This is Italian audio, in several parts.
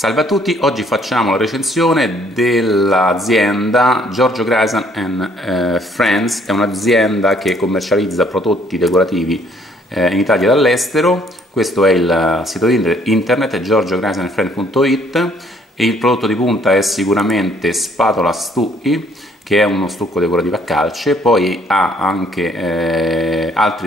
Salve a tutti, oggi facciamo la recensione dell'azienda Giorgio Grayson uh, Friends, è un'azienda che commercializza prodotti decorativi uh, in Italia e dall'estero, questo è il sito internet giorgiograyson.it e il prodotto di punta è sicuramente spatola stucchi che è uno stucco decorativo a calce, poi ha anche eh, altri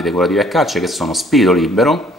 decorativi a calce che sono spirito libero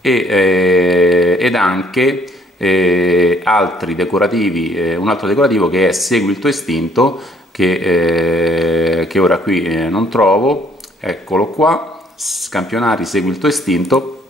e, eh, ed anche eh, altri decorativi, eh, un altro decorativo che è Segui il tuo istinto, che, eh, che ora qui eh, non trovo, eccolo qua, Scampionari Segui il tuo istinto,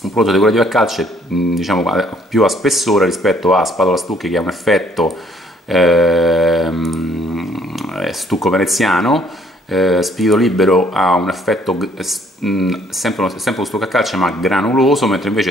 un prodotto decorativo a calce mh, diciamo più a spessore rispetto a Spatola Stucchi che ha un effetto ehm, stucco veneziano, eh, Spirito Libero ha un effetto mh, sempre, sempre uno stucco a calce ma granuloso, mentre invece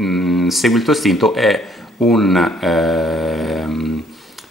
mh, mm, Segui il tuo istinto è un, ehm,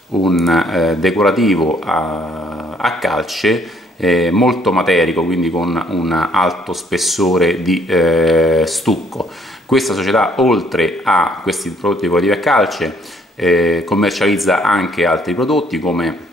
un eh, decorativo a, a calce eh, molto materico, quindi con un alto spessore di eh, stucco. Questa società, oltre a questi prodotti decorativi a calce, eh, commercializza anche altri prodotti come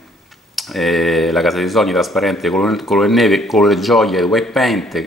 eh, la casa dei sogni trasparente colore, colore neve, colore gioia e white paint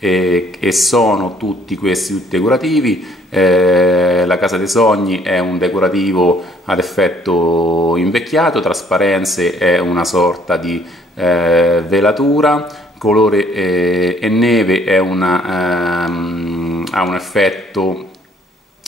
e, e sono tutti questi tutti decorativi. Eh, la Casa dei Sogni è un decorativo ad effetto invecchiato, Trasparenze è una sorta di eh, velatura, Colore eh, e Neve una, ehm, ha un effetto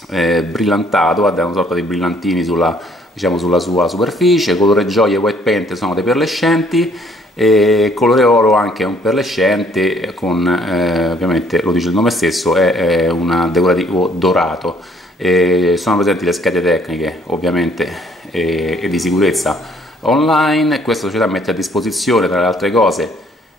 eh, brillantato, ha una sorta di brillantini sulla, diciamo, sulla sua superficie, Colore Gioia e White Paint sono dei perlescenti e colore oro anche un perlescente con eh, ovviamente lo dice il nome stesso è, è un decorativo dorato. E sono presenti le schede tecniche ovviamente e, e, di sicurezza. Online questa società mette a disposizione tra le altre cose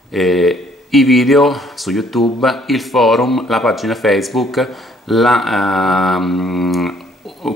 eh, i video su youtube il forum la pagina facebook la, um,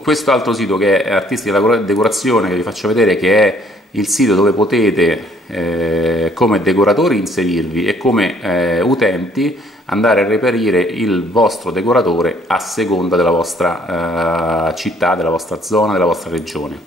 questo altro sito che è artistica decorazione che vi faccio vedere che è il sito dove potete eh, come decoratori inserirvi e come eh, utenti andare a reperire il vostro decoratore a seconda della vostra eh, città, della vostra zona, della vostra regione.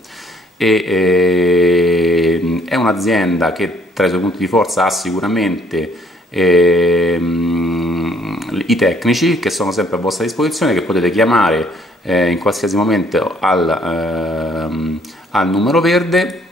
E, eh, è un'azienda che tra i suoi punti di forza ha sicuramente ehm, i tecnici che sono sempre a vostra disposizione, che potete chiamare eh, in qualsiasi momento al, ehm, al numero verde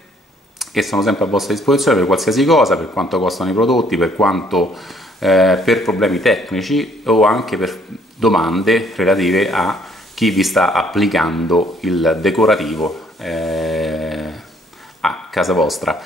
che sono sempre a vostra disposizione per qualsiasi cosa, per quanto costano i prodotti, per quanto eh, per problemi tecnici o anche per domande relative a chi vi sta applicando il decorativo eh, a casa vostra.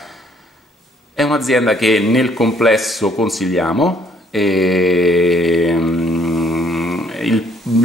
È un'azienda che nel complesso consigliamo e, mm,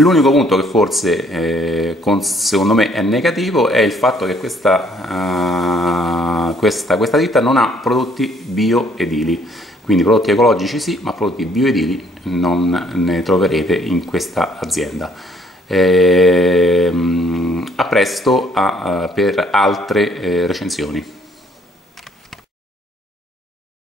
l'unico punto che forse eh, con, secondo me è negativo è il fatto che questa uh, questa, questa ditta non ha prodotti bioedili, quindi prodotti ecologici sì, ma prodotti bioedili non ne troverete in questa azienda. Ehm, a presto a, a, per altre eh, recensioni.